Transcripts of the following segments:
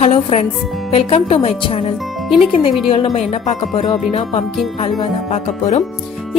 Hello friends welcome to my channel இன்னைக்கு இந்த வீடியோவில் நம்ம என்ன பார்க்க போறோம் அப்படின்னா பம்கின் அல்வா தான் பார்க்க போறோம்.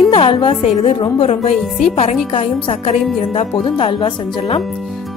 இந்த அல்வா செய்யறது ரொம்ப ரொம்ப ஈஸி பரங்கிக்காயும் சர்க்கரையும் இருந்தால் போதும் இந்த அல்வா செஞ்சிடலாம்.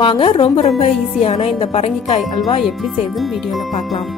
வாங்க ரொம்ப ரொம்ப ஈஸியான இந்த பரங்கிக்காய் அல்வா எப்படி செய்யுதுன்னு வீடியோவில் பார்க்கலாம்.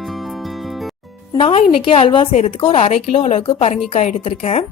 நான் இன்னைக்கு அல்வா செய்யறதுக்கு ஒரு அரை கிலோ அளவுக்கு பரங்கிக்காய் எடுத்திருக்கேன்.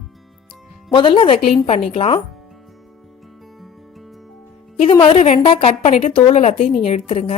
முதல்ல அதை க்ளீன் பண்ணிக்கலாம். இது மாதிரி ரெண்டா கட் பண்ணிட்டு தோல் எல்லாத்தையும் நீங்க எடுத்துருங்க.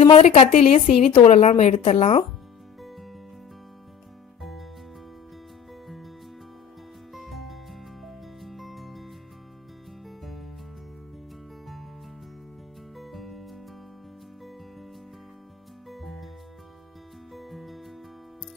இது மாதிரி கத்திலேயே சீவி தோலெல்லாம் நம்ம எடுத்துடலாம்.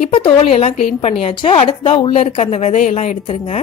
இப்போ தோல் எல்லாம் க்ளீன் பண்ணியாச்சு. அடுத்ததா உள்ள இருக்க அந்த விதையெல்லாம் எடுத்துருங்க.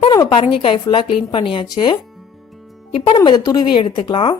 இப்போ நம்ம பரங்கிக்காய் ஃபுல்லாக க்ளீன் பண்ணியாச்சு. இப்போ நம்ம இதை துருவி எடுத்துக்கலாம்.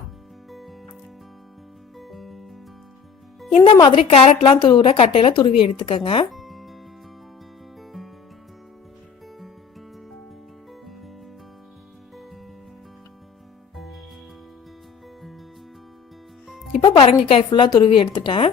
இந்த மாதிரி கேரட்லாம் துருவுற கட்டையில் துருவி எடுத்துக்கோங்க. இப்போ பரங்கிக்காய் ஃபுல்லாக துருவி எடுத்துட்டேன்.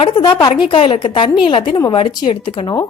அடுத்ததாக பரங்கிக்காயில் இருக்க தண்ணி எல்லாத்தையும் நம்ம வடித்து எடுத்துக்கணும்.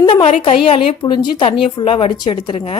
இந்த மாதிரி கையாலேயே புழிஞ்சு தண்ணியை ஃபுல்லாக வடித்து எடுத்துருங்க.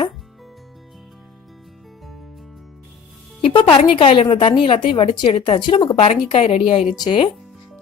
இப்போ பரங்கிக்காயில் இருந்த தண்ணி எல்லாத்தையும் வடித்து எடுத்தாச்சு. நமக்கு பரங்கிக்காய் ரெடி ஆயிடுச்சு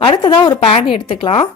அடுத்ததாக ஒரு பேன் எடுத்துக்கலாம்.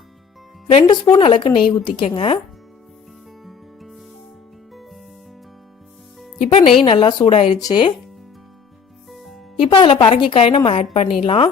ரெண்டு ஸ்பூன் அளவுக்கு நெய் ஊற்றிக்கங்க இப்போ நெய் நல்லா சூடாயிருச்சு. இப்போ அதில் பரங்கிக்காயை நம்ம ஆட் பண்ணிடலாம்.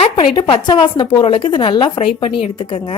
ஆட் பண்ணிவிட்டு பச்சை வாசனை போகிற அளவுக்கு இது நல்லா ஃப்ரை பண்ணி எடுத்துக்கோங்க.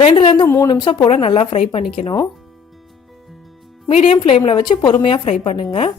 ரெண்டுலேருந்து மூணு நிமிஷம் போட நல்லா ஃப்ரை பண்ணிக்கணும். மீடியம் ஃப்ளேமில் வச்சு பொறுமையாக ஃப்ரை பண்ணுங்கள்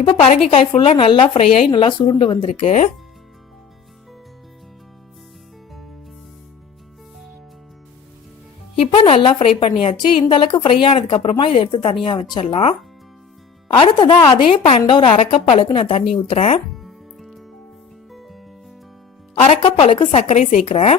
இப்போ பரங்கிக்காய் ஃபுல்லாக நல்லா ஃப்ரை ஆகி நல்லா சுருண்டு வந்திருக்கு. இப்போ நல்லா ஃப்ரை பண்ணியாச்சு. இந்த அளவுக்கு ஃப்ரை ஆனதுக்கப்புறமா இதை எடுத்து தனியாக வச்சிடலாம். அடுத்ததா அதே பேன்ல ஒரு அரைக்கப் அளவுக்கு நான் தண்ணி ஊத்துறேன். அரைக்கப் அளவுக்கு சர்க்கரை சேர்க்கிறேன்.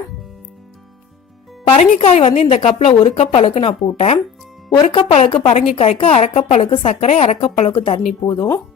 பரங்கிக்காய் வந்து இந்த கப்ல ஒரு கப் அளவுக்கு நான் போட்டேன். ஒரு கப் அளவுக்கு பரங்கிக்காய்க்கு அரைக்கப் அளவுக்கு சர்க்கரை அரைக்கப் அளவுக்கு தண்ணி போதும்.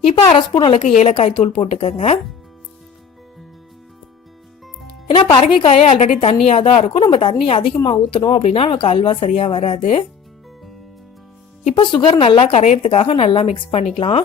இப்போ அரை ஸ்பூன் அளவுக்கு ஏலக்காய் தூள் போட்டுக்கோங்க. ஏன்னா பரங்கிக்காயே ஆல்ரெடி தண்ணியாக தான் இருக்கும். நம்ம தண்ணி அதிகமாக ஊற்றணும் அப்படின்னா நமக்கு அல்வா சரியாக வராது. இப்போ சுகர் நல்லா கரையிறதுக்காக நல்லா மிக்ஸ் பண்ணிக்கலாம்.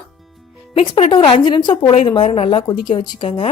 மிக்ஸ் பண்ணிட்டு ஒரு அஞ்சு நிமிஷம் போல இது மாதிரி நல்லா கொதிக்க வச்சுக்கோங்க.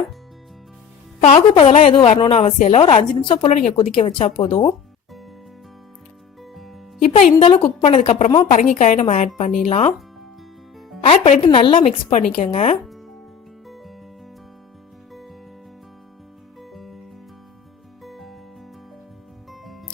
பாகு பதெல்லாம் எதுவும் வரணும்னு அவசியம் இல்லை. ஒரு அஞ்சு நிமிஷம் போல நீங்க கொதிக்க வச்சா போதும். இப்போ இந்த அளவு குக் பண்ணதுக்கு அப்புறமா பரங்கிக்காயை நம்ம ஆட் பண்ணிடலாம். ஆட் பண்ணிட்டு நல்லா மிக்ஸ் பண்ணிக்கோங்க.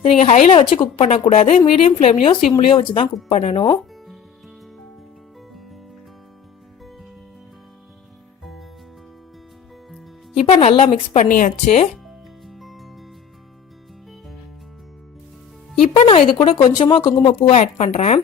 நீங்கள் ஹையில் வச்சு குக் பண்ணக்கூடாது. மீடியம் ஃப்ளேம்லேயோ சிம்லேயோ வச்சு தான் குக் பண்ணணும். இப்போ நல்லா மிக்ஸ் பண்ணியாச்சு. இப்போ நான் இது கூட கொஞ்சமாக குங்குமப்பூவை ஆட் பண்ணுறேன்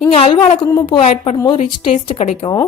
நீங்கள் அல்வாவில் குங்குமப்பூ ஆட் பண்ணும்போது ரிச் டேஸ்ட் கிடைக்கும்.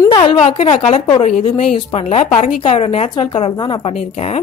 இந்த அல்வாவுக்கு நான் கலர் பவுடர் எதுவுமே யூஸ் பண்ணல. பரங்கிக்காயோட நேச்சுரல் கலர் தான் நான் பண்ணியிருக்கேன்.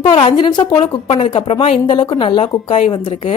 இப்போ ஒரு அஞ்சு நிமிஷம் போல குக் பண்ணதுக்கப்புறமா இந்த அளவுக்கு நல்லா குக் ஆகி வந்திருக்கு.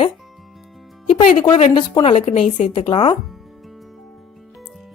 இப்போ இது கூட ரெண்டு ஸ்பூன் அளவுக்கு நெய் சேர்த்துக்கலாம்.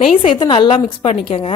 நெய் சேர்த்து நல்லா மிக்ஸ் பண்ணிக்கோங்க.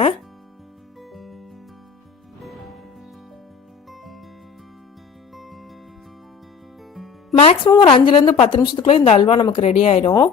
மேக்ஸிமம் ஒரு அஞ்சுலேருந்து பத்து நிமிஷத்துக்குள்ளே இந்த அல்வா நமக்கு ரெடி ஆயிடும்.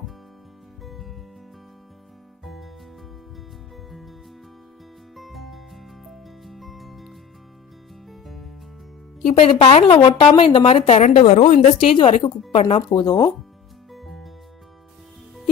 இப்போ இது பேனில் ஒட்டாமல் இந்த மாதிரி திரண்டு வரும். இந்த ஸ்டேஜ் வரைக்கும் குக் பண்ணால் போதும்.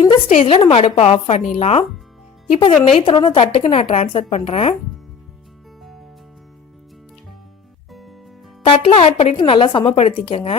இந்த ஸ்டேஜில் நம்ம அடுப்பை ஆஃப் பண்ணிடலாம். இப்போ இதை நெய் திறந்த தட்டுக்கு நான் ட்ரான்ஸ்ஃபர் பண்ணுறேன் தட்டில் ஆட் பண்ணிட்டு நல்லா சமப்படுத்திக்கங்க.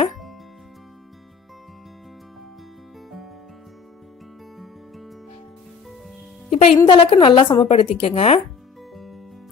இப்போ இந்த அளவுக்கு நல்லா சமப்படுத்திக்கங்க.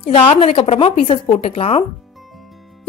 இது ஆறுனதுக்கு அப்புறமா பீசஸ் போட்டுக்கலாம்.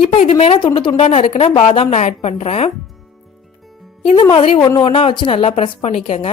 இப்போ இது மேலே துண்டு துண்டாக நறுக்குன பாதாம் நான் ஆட் பண்ணுறேன் இந்த மாதிரி ஒன்று ஒன்றா வச்சு நல்லா ப்ரெஸ் பண்ணிக்கங்க.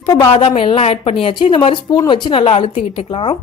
இப்போ பாதாம் எல்லாம் ஆட் பண்ணியாச்சு. இந்த மாதிரி ஸ்பூன் வச்சு நல்லா அழுத்தி விட்டுக்கலாம்.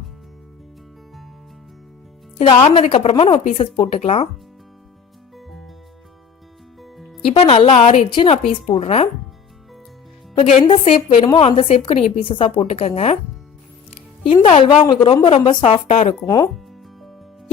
இது ஆறினதுக்கப்புறமா நம்ம பீசஸ் போட்டுக்கலாம். இப்போ நல்லா ஆறிடுச்சு. நான் பீஸ் போடுறேன். உங்களுக்கு எந்த ஷேப் வேணுமோ அந்த ஷேப்க்கு நீங்கள் பீசஸாக போட்டுக்கோங்க. இந்த அல்வா உங்களுக்கு ரொம்ப ரொம்ப சாஃப்டாக இருக்கும்.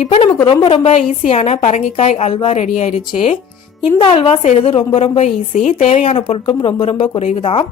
இப்போ நமக்கு ரொம்ப ரொம்ப ஈஸியான பரங்கிக்காய் அல்வா ரெடி ஆயிடுச்சு. இந்த அல்வா செய்கிறது ரொம்ப ரொம்ப ஈஸி தேவையான பொருட்களும் ரொம்ப ரொம்ப குறைவு தான்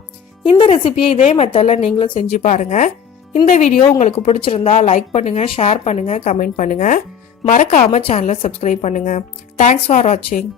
இந்த ரெசிபியை இதே மெத்தடில் நீங்களும் செஞ்சு பாருங்க. இந்த வீடியோ உங்களுக்கு பிடிச்சிருந்தா லைக் பண்ணுங்க ஷேர் பண்ணுங்க கமெண்ட் பண்ணுங்க. மறக்காம சேனலை சப்ஸ்கிரைப் பண்ணுங்க. தேங்க்ஸ் ஃபார் வாட்சிங்